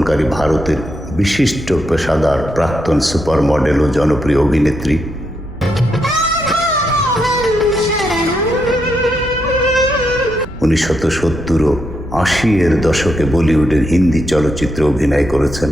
জন্মগ্রহণকারী ভারতের বিশিষ্ট পেশাদার প্রাক্তন সুপার মডেল ও জনপ্রিয় অভিনেত্রী। উনিশশত সত্তর ও আশি এর দশকে বলিউডের হিন্দি চলচ্চিত্রে অভিনয় করেছেন।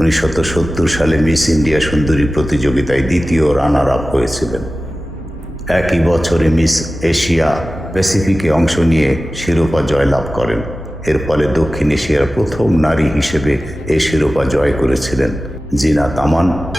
উনিশশত সত্তর সালে মিস ইন্ডিয়া সুন্দরী প্রতিযোগিতায় দ্বিতীয় রানার আপ হয়েছিলেন। একই বছরে মিস এশিয়া প্যাসিফিকে অংশ নিয়ে শিরোপা জয়লাভ করেন। এর ফলে দক্ষিণ এশিয়ার প্রথম নারী হিসেবে এ শিরোপা জয় করেছিলেন জিনা তামান।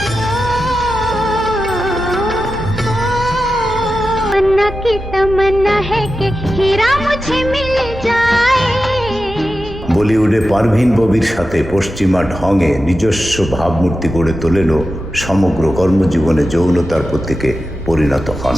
বলিউডে পারভিন ববির সাথে পশ্চিমা ঢঙে নিজস্ব ভাবমূর্তি গড়ে তোলেনও সমগ্র কর্মজীবনে যৌনতার প্রতীকে পরিণত হন।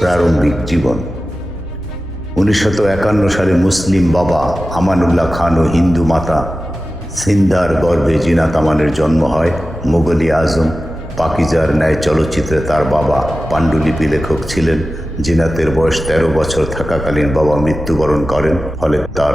প্রারম্ভিক জীবন। উনিশশত একান্ন সালে মুসলিম বাবা আমানুল্লাহ খান ও হিন্দু মাতা সিন্ধার গর্ভে জিনা তামানের জন্ম হয়। মুঘলি আজম পাকিজার ন্যায় চলচ্চিত্রে তার বাবা পাণ্ডুলিপি লেখক ছিলেন। জিনাতের বয়স তেরো বছর থাকাকালীন বাবা মৃত্যুবরণ করেন, ফলে তার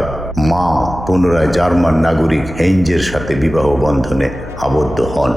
মা পুনরায় জার্মান নাগরিক হেইঞ্জের সাথে বিবাহ বন্ধনে আবদ্ধ হন।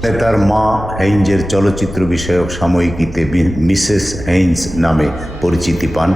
তার মা হেইঞ্জের চলচ্চিত্র বিষয়ক সাময়িকীতে মিসেস হেইঞ্জ নামে পরিচিতি পান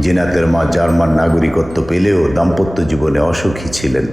জিনাতের মা জার্মান নাগরিকত্ব পেলেও দাম্পত্য জীবনে অসুখী ছিলেন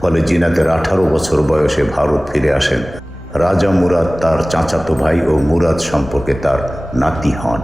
ফলে জিনাতের আঠারো বছর বয়সে ভারত ফিরে আসেন রাজা মুরাদ তার চাচাতো ভাই ও মুরাদ সম্পর্কে তার নাতি হন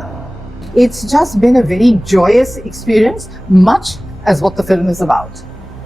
It's just been a very joyous experience, much as what the film is about.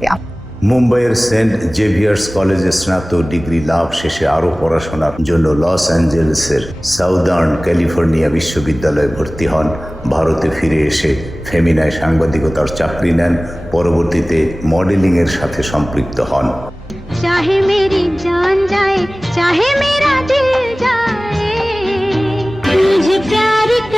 Yeah. মুম্বাইয়ের সেন্ট জেভিয়ার্স কলেজে স্নাতক ডিগ্রি লাভ শেষে আরও পড়াশোনার জন্য লস অ্যাঞ্জেলেসের সাউদার্ন ক্যালিফোর্নিয়া বিশ্ববিদ্যালয়ে ভর্তি হন। ভারতে ফিরে এসে ফেমিনায় সাংবাদিকতার চাকরি নেন। পরবর্তীতে মডেলিংয়ের সাথে সম্পৃক্ত হন।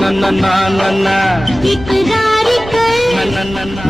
না না না না না।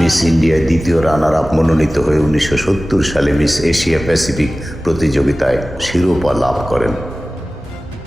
মিস ইন্ডিয়ায় দ্বিতীয় রানার আপ মনোনীত হয়ে উনিশশো সত্তর সালে মিস এশিয়া প্যাসিফিক প্রতিযোগিতায় শিরোপা লাভ করেন।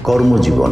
কর্মজীবন।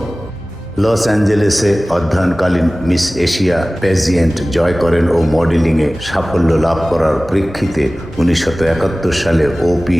লস অ্যাঞ্জেলেসে অধ্যয়নকালীন মিস এশিয়া প্যাজিয়েন্ট জয় করেন ও মডেলিংয়ে সাফল্য লাভ করার প্রেক্ষিতে উনিশশো একাত্তর সালে ওপি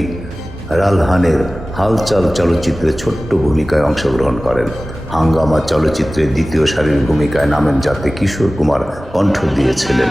রালহানের হালচাল চলচ্চিত্রে ছোট্ট ভূমিকায় অংশগ্রহণ করেন। হাঙ্গামা চলচ্চিত্রে দ্বিতীয় সারির ভূমিকায় নামেন যাতে কিশোর কুমার কণ্ঠ দিয়েছিলেন।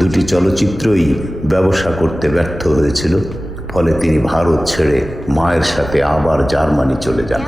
দুটি চলচ্চিত্রই ব্যবসা করতে ব্যর্থ হয়েছিল ফলে তিনি ভারত ছেড়ে মায়ের সাথে আবার জার্মানি চলে যান।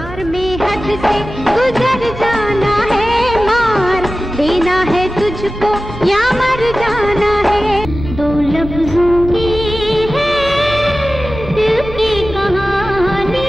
है तुझको या मर जाना है दो लफ्जों की है दिल की कहानी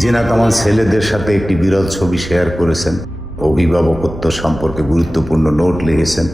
জেনাত আমার ছেলেদের সাথে একটি বিরল ছবি শেয়ার করেছেন অভিভাবকত্ব সম্পর্কে গুরুত্বপূর্ণ নোট লিখেছেন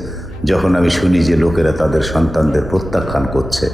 যখন আমি শুনি যে লোকেরা তাদের সন্তানদের প্রত্যাখ্যান করছে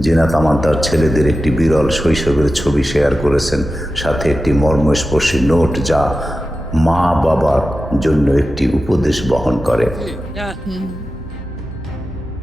জেনাত আমান তার ছেলেদের একটি বিরল শৈশবের ছবি শেয়ার করেছেন সাথে একটি মর্মস্পর্শী নোট যা মা বাবার জন্য একটি উপদেশ বহন করে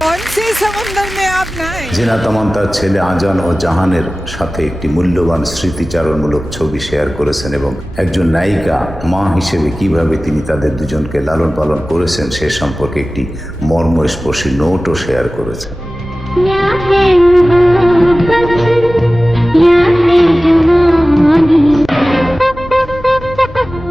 कौन से समुंदर में आप नहाए জেনা তামান তার ছেলে আজান ও জাহানের সাথে একটি মূল্যবান স্মৃতিচারণমূলক ছবি শেয়ার করেছেন এবং একজন নায়িকা মা হিসেবে কিভাবে তিনি তাদের দুজনকে লালন পালন করেছেন সে সম্পর্কে একটি মর্মস্পর্শী নোটও শেয়ার করেছেন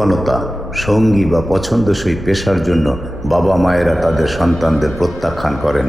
প্রবণতা সঙ্গী বা পছন্দসই পেশার জন্য বাবা মায়েরা তাদের সন্তানদের প্রত্যাখ্যান করেন।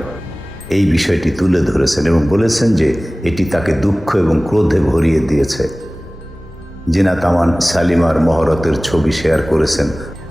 এই বিষয়টি তুলে ধরেছেন এবং বলেছেন যে এটি তাকে দুঃখ এবং ক্রোধে ভরিয়ে দিয়েছে। জিনা তামান সালিমার মহরতের ছবি শেয়ার করেছেন।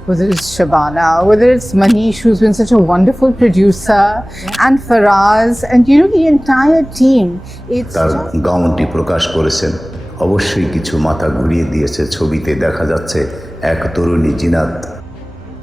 Whether it's Shabana, whether it's Manish, who's been such a wonderful producer, and Faraz, and you know the entire team. It's তার গাউনটি প্রকাশ করেছেন। অবশ্যই কিছু মাথা ঘুরিয়ে দিয়েছে ছবিতে দেখা যাচ্ছে এক তরুণী জিনাত।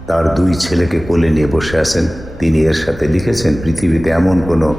তার দুই ছেলেকে কোলে নিয়ে বসে আছেন। তিনি এর সাথে লিখেছেন, পৃথিবীতে এমন কোনো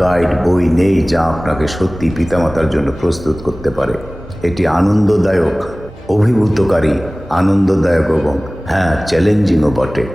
গাইড বই নেই যা আপনাকে সত্যি পিতামাতার জন্য প্রস্তুত করতে পারে। এটি আনন্দদায়ক, অভিভূতকারী, আনন্দদায়ক এবং হ্যাঁ চ্যালেঞ্জিংও বটে।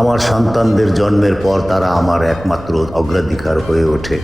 আমার সন্তানদের জন্মের পর তারা আমার একমাত্র অগ্রাধিকার হয়ে ওঠে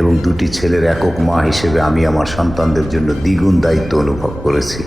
এবং দুটি ছেলের একক মা হিসেবে আমি আমার সন্তানদের জন্য দ্বিগুণ দায়িত্ব অনুভব করেছি।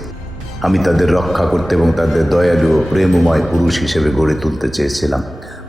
আমি তাদের রক্ষা করতে এবং তাদের দয়ালু ও প্রেমময় পুরুষ হিসেবে গড়ে তুলতে চেয়েছিলাম।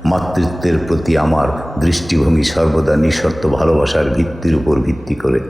মাতৃত্বের প্রতি আমার দৃষ্টিভঙ্গি সর্বদা নিঃশর্ত ভালোবাসার ভিত্তির উপর ভিত্তি করে।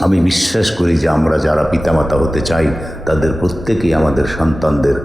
আমি বিশ্বাস করি যে আমরা যারা পিতামাতা হতে চাই, তাদের প্রত্যেকেই আমাদের সন্তানদের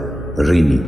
ঋণী।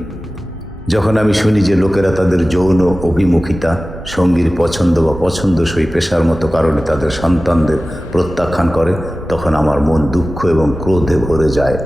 যখন আমি শুনি যে লোকেরা তাদের যৌন অভিমুখিতা সঙ্গীর পছন্দ বা পছন্দসই পেশার মতো কারণে তাদের সন্তানদের প্রত্যাখ্যান করে তখন আমার মন দুঃখ এবং ক্রোধে ভরে যায়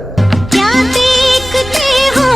क्या देखते हो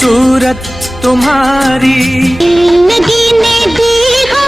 सूरत तुम्हारी जिंदगी ने दी हो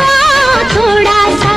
थोड़ा सा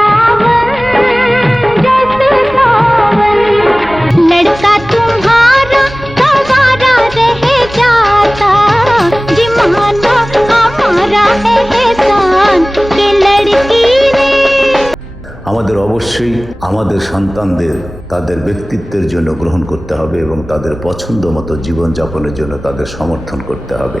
আমাদের সন্তানদের, তাদের ব্যক্তিত্বের জন্য গ্রহণ করতে হবে এবং তাদের পছন্দ মতো জীবনযাপনের জন্য তাদের সমর্থন করতে হবে।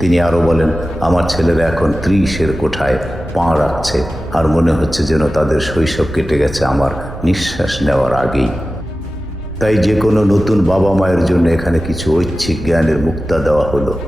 তিনি আরও বলেন, আমার ছেলেরা এখন ত্রিশের কোঠায় পা রাখছে আর মনে হচ্ছে যেন তাদের শৈশব কেটে গেছে আমার নিঃশ্বাস নেওয়ার আগেই। তাই যে কোনো নতুন বাবা মায়ের জন্য এখানে কিছু ঐচ্ছিক জ্ঞানের মুক্তা দেওয়া হলো।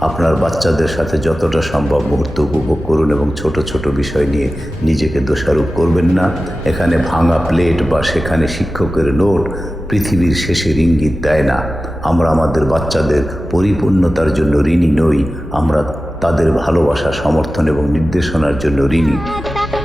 আপনার বাচ্চাদের সাথে যতটা সম্ভব মুহূর্ত উপভোগ করুন এবং ছোট ছোট বিষয় নিয়ে নিজেকে দোষারোপ করবেন না এখানে ভাঙা প্লেট বা সেখানে শিক্ষকের নোট পৃথিবীর শেষের ইঙ্গিত দেয় না আমরা আমাদের বাচ্চাদের পরিপূর্ণতার জন্য ঋণী নই আমরা তাদের ভালোবাসা সমর্থন এবং নির্দেশনার জন্য ঋণী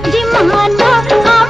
जी मानो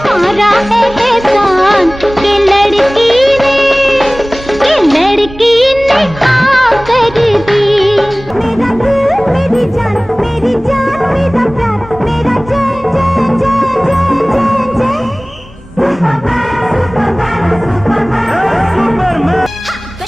हमारा है एहसान के लड़की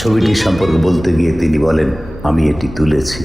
ছবিটি সম্পর্কে বলতে গিয়ে তিনি বলেন, আমি এটি তুলেছি।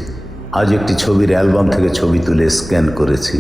আজ একটি ছবির অ্যালবাম থেকে ছবি তুলে স্ক্যান করেছি।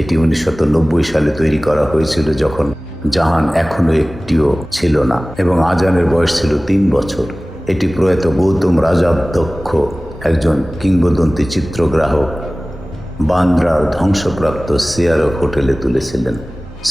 এটি উনিশশো নব্বই সালে তৈরি করা হয়েছিল যখন জাহান এখনও একটিও ছিল না এবং আজানের বয়স ছিল তিন বছর। এটি প্রয়াত গৌতম রাজাধ্যক্ষ, একজন কিংবদন্তি চিত্রগ্রাহক, বান্দ্রার ধ্বংসপ্রাপ্ত সিয়ারক হোটেলে তুলেছিলেন।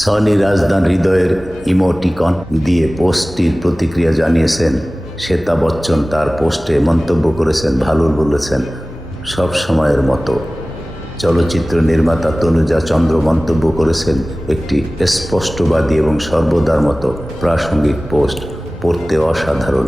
সনি রাজধান হৃদয়ের ইমোটিকন দিয়ে পোস্টটির প্রতিক্রিয়া জানিয়েছেন শ্বেতা বচ্চন তার পোস্টে মন্তব্য করেছেন ভালো বলেছেন, সব সময়ের মতো। চলচ্চিত্র নির্মাতা তনুজা চন্দ্র মন্তব্য করেছেন, একটি স্পষ্টবাদী এবং সর্বদার মতো প্রাসঙ্গিক পোস্ট, পড়তে অসাধারণ।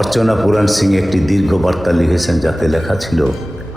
অর্চনা পুরাণ সিং একটি দীর্ঘ বার্তা লিখেছেন যাতে লেখা ছিল,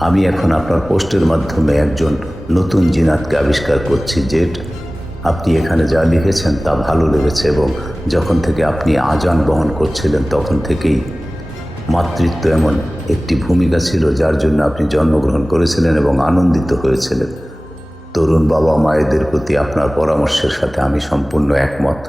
আমি এখন আপনার পোস্টের মাধ্যমে একজন নতুন জিনাতকে আবিষ্কার করছি, জেট আপনি এখানে যা লিখেছেন তা ভালো লেগেছে এবং যখন থেকে আপনি আজান বহন করছিলেন, তখন থেকেই মাতৃত্ব এমন একটি ভূমিকা ছিল যার জন্য আপনি জন্মগ্রহণ করেছিলেন এবং আনন্দিত হয়েছিলেন। তরুণ বাবা মায়েদের প্রতি আপনার পরামর্শের সাথে আমি সম্পূর্ণ একমত।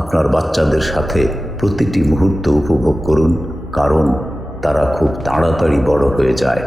আপনার বাচ্চাদের সাথে প্রতিটি মুহূর্ত উপভোগ করুন, কারণ তারা খুব তাড়াতাড়ি বড় হয়ে যায়।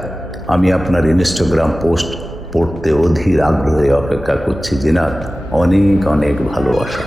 আমি আপনার ইনস্টাগ্রাম পোস্ট পড়তে অধীর আগ্রহে অপেক্ষা করছি জিনাত অনেক অনেক ভালোবাসা।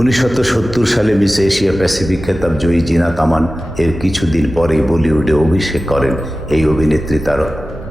উনিশশো সত্তর সালে মিস এশিয়া প্যাসিফিক খেতাব জয়ী জিনা তামান এর কিছুদিন পরেই বলিউডে অভিষেক করেন এই অভিনেত্রী তার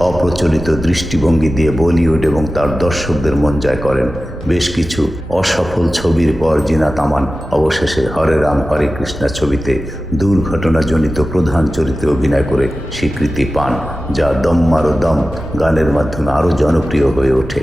অপ্রচলিত দৃষ্টিভঙ্গি দিয়ে বলিউড এবং তার দর্শকদের মন জয় করেন। বেশ কিছু অসফল ছবির পর জিনা তামান অবশেষে হরে রাম, হরে কৃষ্ণা ছবিতে দুর্ঘটনাজনিত প্রধান চরিত্রে অভিনয় করে স্বীকৃতি পান, যা দম মারো দম গানের মাধ্যমে আরও জনপ্রিয় হয়ে ওঠে।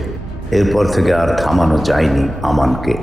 এরপর থেকে আর থামানো যায়নি আমানকে।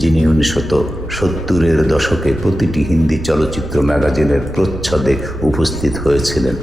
যিনি উনিশশো সত্তরের দশকে প্রতিটি হিন্দি চলচ্চিত্র ম্যাগাজিনের প্রচ্ছদে উপস্থিত হয়েছিলেন।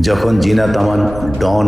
যখন Zeenat Aman Don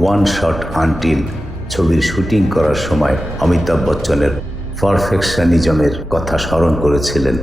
one shot until ছবির শুটিং করার সময় অমিতাভ বচ্চনের পারফেকশনিজমের কথা স্মরণ করেছিলেন।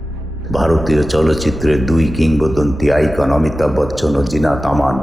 ভারতীয় চলচ্চিত্রের দুই কিংবদন্তি আইকন অমিতাভ বচ্চন ও জিনা তামান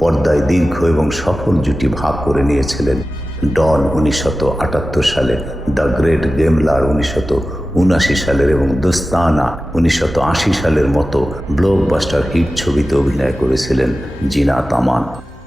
পর্দায় দীর্ঘ এবং সফল জুটি ভাগ করে নিয়েছিলেন। ডন উনিশশত আটাত্তর সালে দ্য গ্রেট গেমলার উনিশশত উনাশি সালের এবং দোস্তানা উনিশশত আশি সালের মতো ব্লকবাস্টার হিট ছবিতে অভিনয় করেছিলেন জিনা তামান।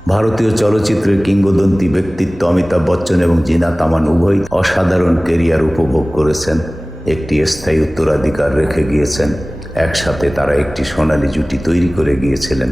ভারতীয় চলচ্চিত্রের কিংবদন্তি ব্যক্তিত্ব অমিতাভ বচ্চন এবং জিনা তামান উভয় অসাধারণ কেরিয়ার উপভোগ করেছেন, একটি স্থায়ী উত্তরাধিকার রেখে গিয়েছেন। একসাথে তারা একটি সোনালী জুটি তৈরি করে গিয়েছিলেন।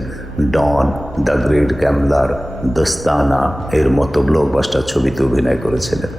ডন, দ্য গ্রেট ক্যামলার দস্তানা এর মতো ব্লকবাস্টার ছবিতে অভিনয় করেছিলেন।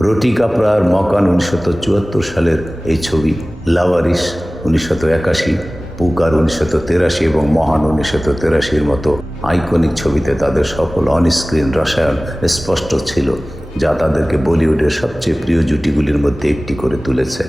রটি কাপড়ার মকান উনিশশো চুয়াত্তর সালের এই ছবি, লাওয়ারিস উনিশশো একাশি, পুকার উনিশশো তেরাশি এবং মহান উনিশশো তেরাশির মতো আইকনিক ছবিতে তাদের সফল অনস্ক্রিন রসায়ন স্পষ্ট ছিল, যা তাদেরকে বলিউডের সবচেয়ে প্রিয় জুটিগুলির মধ্যে একটি করে তুলেছে।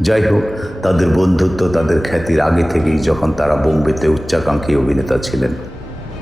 যাই হোক, তাদের বন্ধুত্ব, তাদের খ্যাতির আগে থেকেই যখন তারা বোম্বেতে উচ্চাকাঙ্ক্ষী অভিনেতা ছিলেন,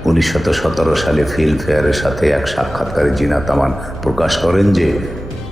উনিশশো সতেরো সালে ফিল্মফেয়ারের সাথে এক সাক্ষাৎকারে জিনা তামান প্রকাশ করেন যে,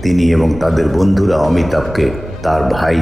তিনি এবং তাদের বন্ধুরা অমিতাভকে তার ভাই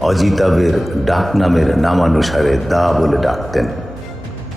অজিতাভের ডাক নামের নামানুসারে দা বলে ডাকতেন।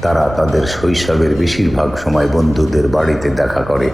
তারা তাদের শৈশবের বেশিরভাগ সময় বন্ধুদের বাড়িতে দেখা করে,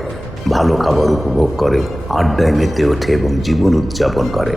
ভালো খাবার উপভোগ করে, আড্ডায় মেতে ওঠে এবং জীবন উদযাপন করে।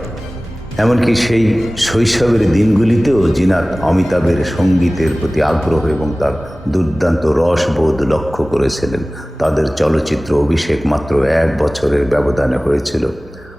এমনকি সেই শৈশবের দিনগুলিতেও জিনাত অমিতাভের সঙ্গীতের প্রতি আগ্রহ এবং তার দুর্দান্ত রসবোধ লক্ষ্য করেছিলেন। তাদের চলচ্চিত্র অভিষেক মাত্র এক বছরের ব্যবধানে হয়েছিল।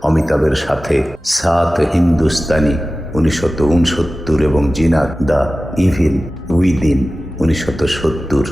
অমিতাভের সাথে সাত হিন্দুস্তানি উনিশশত উনসত্তর এবং জিনাত দ্য ইভিল উইদিন উনিশশত সত্তর।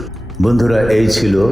বন্ধুরা, এই ছিল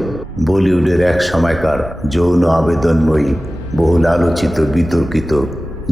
বলিউডের এক সময়কার যৌন আবেদনময়ী, বহুল আলোচিত, বিতর্কিত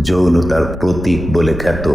যৌনতার প্রতীক বলে খ্যাত।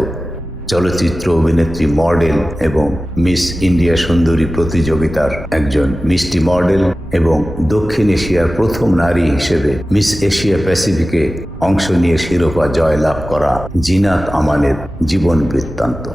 চলচ্চিত্র অভিনেত্রী মডেল এবং মিস ইন্ডিয়া সুন্দরী প্রতিযোগিতার একজন মিষ্টি মডেল এবং দক্ষিণ এশিয়ার প্রথম নারী হিসেবে মিস এশিয়া প্যাসিফিকে অংশ নিয়ে শিরোপা জয়লাভ করা জিনাত আমানের জীবন বৃত্তান্ত।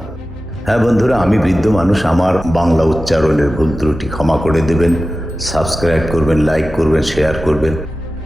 হ্যাঁ বন্ধুরা, আমি বৃদ্ধ মানুষ, আমার বাংলা উচ্চারণের ভুল ত্রুটি ক্ষমা করে দেবেন। সাবস্ক্রাইব করবেন, লাইক করবেন, শেয়ার করবেন।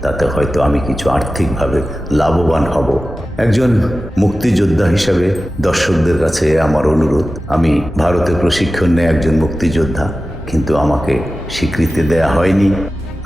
তাতে হয়তো আমি কিছু আর্থিকভাবে লাভবান হব। একজন মুক্তিযোদ্ধা হিসাবে দর্শকদের কাছে আমার অনুরোধ, আমি ভারতে প্রশিক্ষণ নেয় একজন মুক্তিযোদ্ধা, কিন্তু আমাকে স্বীকৃতি দেয়া হয়নি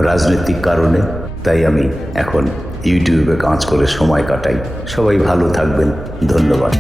রাজনৈতিক কারণে, তাই আমি এখন ইউটিউবে কাজ করে সময় কাটাই। সবাই ভালো থাকবেন, ধন্যবাদ।